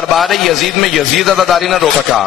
दरबार यजीद में यजीद अदादारी ने रोक सका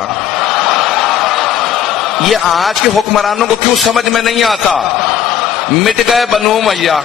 ये आज के हुक्मरानों को क्यों समझ में नहीं आता? मिट गए बनू मैया।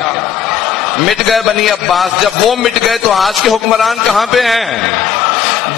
मिट गए बनी अब्बास। जब वो मिट गए तो आज के हुक्मरान कहाँ पे हैं?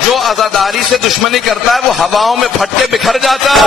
जो आजादारी से दुश्मनी करता है, वो हवाओं में फटके बिखर जाता है।